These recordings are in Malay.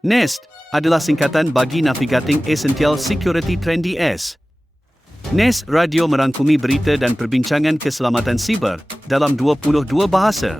NEST adalah singkatan bagi Navigating Essential Security Trendy S. NEST Radio merangkumi berita dan perbincangan keselamatan siber dalam 22 bahasa.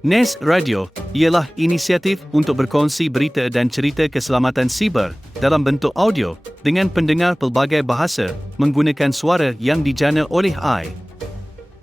NEST Radio ialah inisiatif untuk berkongsi berita dan cerita keselamatan siber dalam bentuk audio dengan pendengar pelbagai bahasa menggunakan suara yang dijana oleh AI.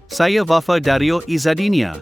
Saya Wafa Dario Izadinia.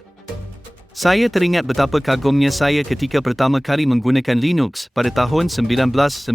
Saya teringat betapa kagumnya saya ketika pertama kali menggunakan Linux pada tahun 1995,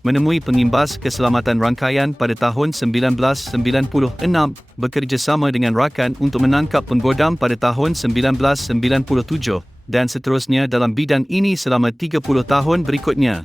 menemui pengimbas keselamatan rangkaian pada tahun 1996, bekerjasama dengan rakan untuk menangkap penggodam pada tahun 1997, dan seterusnya dalam bidang ini selama 30 tahun berikutnya.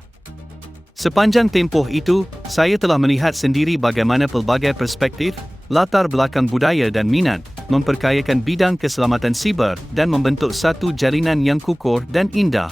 Sepanjang tempoh itu, saya telah melihat sendiri bagaimana pelbagai perspektif, latar belakang budaya dan minat, memperkayakan bidang keselamatan siber dan membentuk satu jalinan yang kukuh dan indah.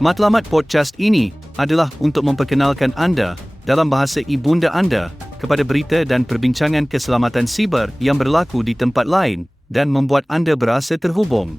Matlamat podcast ini adalah untuk memperkenalkan anda dalam bahasa ibunda anda kepada berita dan perbincangan keselamatan siber yang berlaku di tempat lain dan membuat anda berasa terhubung.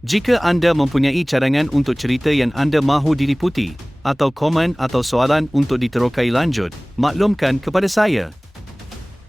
Jika anda mempunyai cadangan untuk cerita yang anda mahu diliputi, atau komen atau soalan untuk diterokai lanjut, maklumkan kepada saya.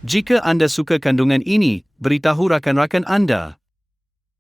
Jika anda suka kandungan ini, beritahu rakan-rakan anda.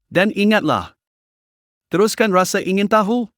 Dan ingatlah, teruskan rasa ingin tahu.